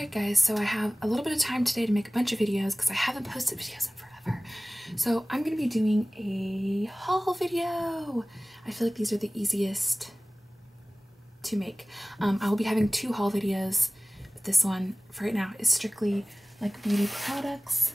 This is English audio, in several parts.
Alright guys, so I have a little bit of time today to make a bunch of videos because I haven't posted videos in forever. So I'm going to be doing a haul video. I feel like these are the easiest to make. Um, I will be having two haul videos, but this one for right now is strictly like beauty products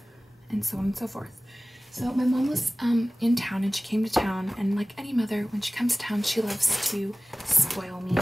and so on and so forth. So my mom was um, in town and she came to town and like any mother, when she comes to town, she loves to spoil me.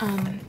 Um,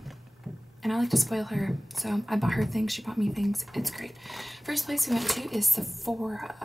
and I like to spoil her. So I bought her things, she bought me things. It's great. First place we went to is Sephora.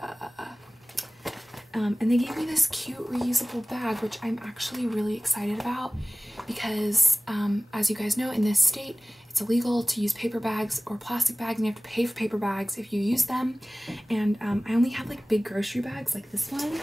Um, and they gave me this cute reusable bag, which I'm actually really excited about because, um, as you guys know, in this state, it's illegal to use paper bags or plastic bags, and you have to pay for paper bags if you use them. And um, I only have like big grocery bags like this one,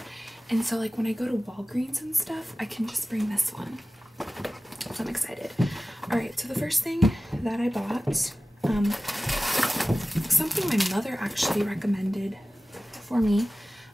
and so like when I go to Walgreens and stuff, I can just bring this one. So I'm excited. All right, so the first thing that I bought, um, something my mother actually recommended for me,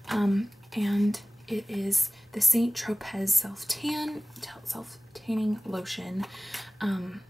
um, and it is the Saint Tropez Self Tan Self Tanning Lotion. Um,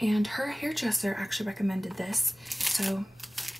and her hairdresser actually recommended this, so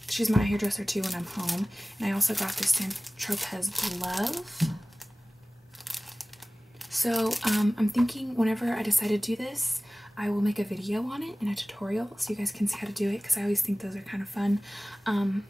she's my hairdresser too when I'm home. And I also got this Saint Tropez glove. So um, I'm thinking whenever I decide to do this, I will make a video on it in a tutorial so you guys can see how to do it because I always think those are kind of fun. Um,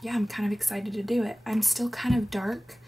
yeah, I'm kind of excited to do it. I'm still kind of dark,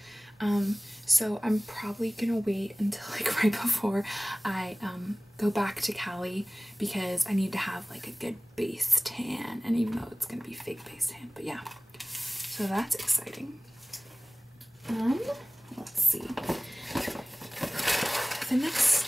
um, so I'm probably gonna wait until like right before I um, go back to Cali because I need to have like a good base tan and even though it's gonna be fake base tan, but yeah, so that's exciting. Um, let's see. The next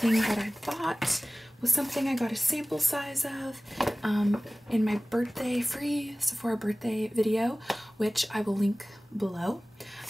thing that I bought was something I got a sample size of um, in my birthday free Sephora birthday video, which I will link below.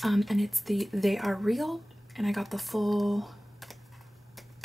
Um, and it's the They Are Real, and I got the full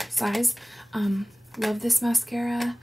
size. Um, love this mascara.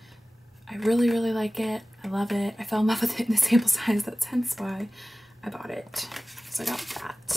I really, really like it. I love it. I fell in love with it in the sample size. That's hence why I bought it. So I got that.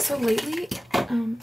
So lately, um,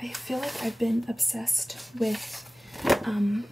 I feel like I've been obsessed with um,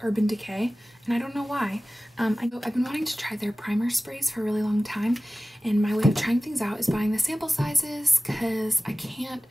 Urban Decay, and I don't know why. Um, I, I've been wanting to try their primer sprays for a really long time, and my way of trying things out is buying the sample sizes because I can't.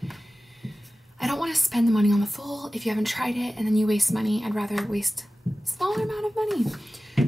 I don't want to spend the money on the full if you haven't tried it and then you waste money. I'd rather waste smaller amount of money.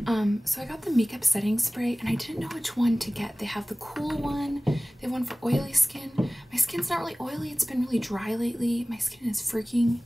Um, so I got the makeup setting spray and I didn't know which one to get. They have the cool one, they have one for oily skin. My skin's not really oily, it's been really dry lately. My skin is freaking,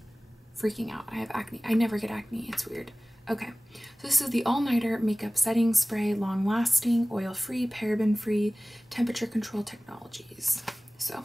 freaking out. I have acne. I never get acne, it's weird. Okay, so this is the All Nighter Makeup Setting Spray, long lasting, oil free, paraben free, temperature control technologies. So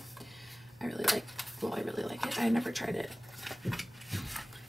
I really like, well, I really like it. I never tried it,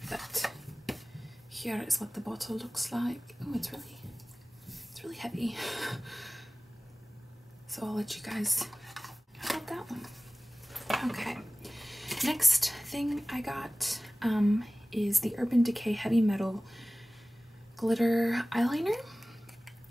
but here is what the bottle looks like. Oh, it's really, it's really heavy. so I'll let you guys about that one. Okay, next thing I got um, is the Urban Decay Heavy Metal Glitter Eyeliner.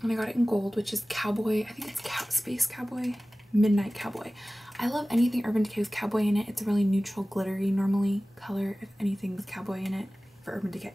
And I got it in gold, which is Cowboy, I think it's Cow Space Cowboy, Midnight Cowboy. I love anything Urban Decay with cowboy in it. It's a really neutral, glittery, normally color, if anything with cowboy in it for Urban Decay.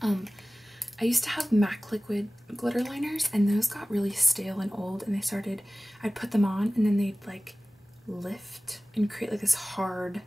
Um, I used to have MAC liquid glitter liners and those got really stale and old and they started, I'd put them on and then they'd like lift and create like this hard,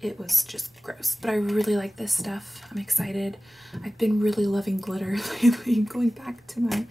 it was just gross. But I really like this stuff. I'm excited. I've been really loving glitter lately, going back to my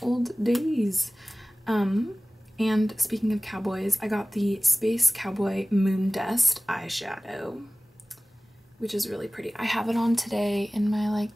old days. Um, and speaking of cowboys, I got the Space Cowboy Moon Dust eyeshadow, which is really pretty. I have it on today in my like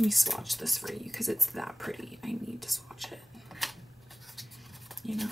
Let me swatch this for you because it's that pretty. I need to swatch it. You know?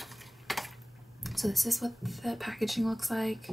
So this is what the packaging looks like.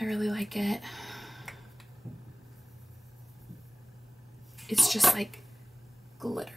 I really like it. It's just like glitter.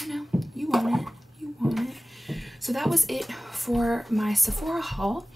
I know, you want it, you want it. So that was it for my Sephora haul.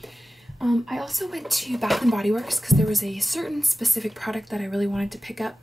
Um, I also went to Bath & Body Works because there was a certain specific product that I really wanted to pick up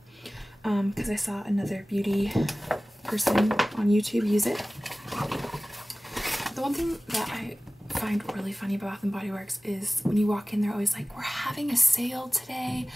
because um, I saw another beauty person on YouTube use it. The one thing that I find really funny about Bath Body Works is when you walk in, they're always like, "We're having a sale today.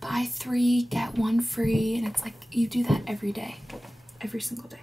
Buy three, get one free," and it's like you do that every day, every single day.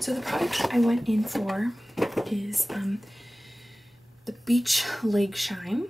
So the product I went in for is um, the Beach Leg Shine.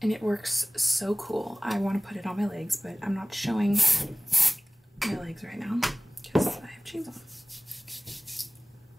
And it works so cool. I want to put it on my legs, but I'm not showing my legs right now because I have chains on.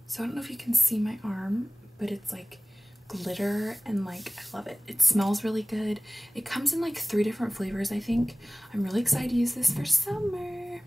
So I don't know if you can see my arm, but it's like glitter and like I love it. It smells really good. It comes in like three different flavors, I think. I'm really excited to use this for summer.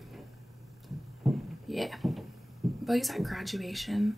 Yeah. I'll at graduation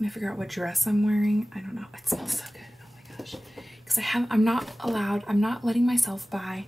when I figure out what dress I'm wearing. I don't know. It smells so good. Oh my gosh. Because I have I'm not allowed, I'm not letting myself buy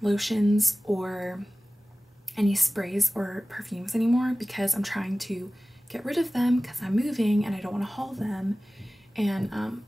lotions or any sprays or perfumes anymore because I'm trying to get rid of them because I'm moving and I don't want to haul them. And um,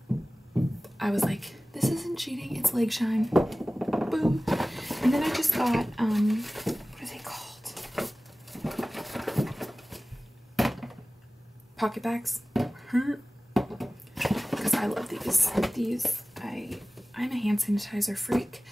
I was like, this isn't cheating, it's leg shine. Boom. And then I just got, um, what are they called? PocketBacs. Because I love these. These, I, I'm a hand sanitizer freak.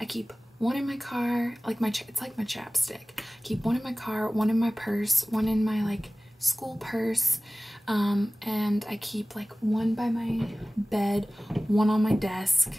I keep one in my car, like my, it's like my chapstick. I keep one in my car, one in my purse, one in my like school purse, um, and I keep like one by my bed, one on my desk.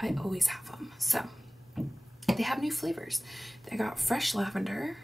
I always have them. So they have new flavors. They got fresh lavender,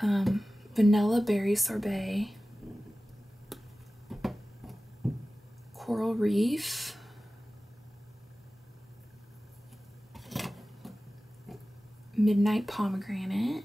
um, vanilla berry sorbet, coral reef, midnight pomegranate,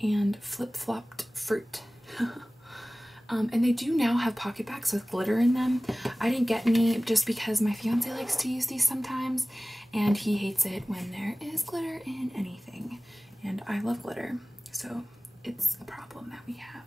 and flip-flopped fruit. um, and they do now have PocketBacs with glitter in them. I didn't get any just because my fiance likes to use these sometimes and he hates it when there is glitter in anything. And I love glitter, so it's a problem that we have.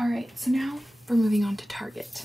All right, so now we're moving on to Target.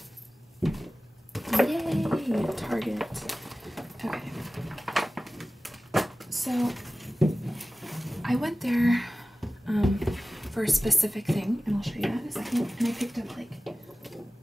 Yay, Target. Okay. So I went there um, for a specific thing, and I'll show you that in a second. And I picked up like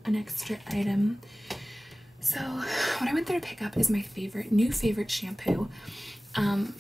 an extra item. So what I went there to pick up is my favorite, new favorite shampoo. Um,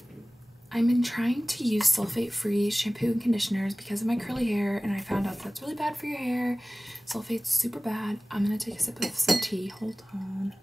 I've been trying to use sulfate-free shampoo and conditioners because of my curly hair, and I found out that's really bad for your hair. Sulfate's super bad. I'm gonna take a sip of some tea. Hold on.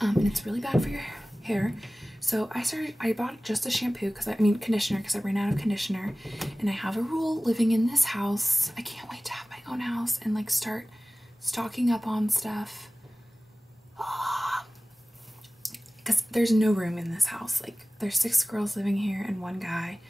Um, and it's really bad for your hair. So I started, I bought just a shampoo because I, I mean conditioner because I ran out of conditioner. And I have a rule living in this house. I can't wait to have my own house and like start stocking up on stuff. Because there's no room in this house. Like there's six girls living here and one guy.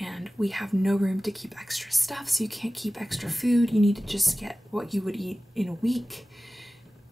And we have no room to keep extra stuff. So you can't keep extra food. You need to just get what you would eat in a week.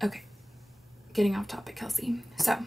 Okay, getting off topic, Kelsey. So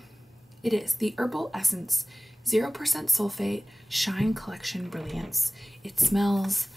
it is the Herbal Essence 0% Sulfate Shine Collection Brilliance. It smells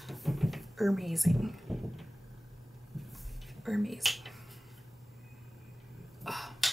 amazing. Amazing.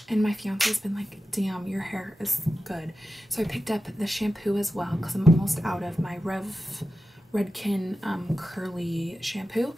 And my fiance has been like, damn, your hair is good. So I picked up the shampoo as well because I'm almost out of my Rev Redken um, curly shampoo.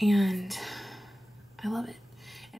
And I love it.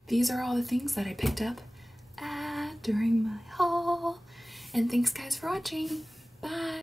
These are all the things that I picked up during my haul. And thanks guys for watching. Bye.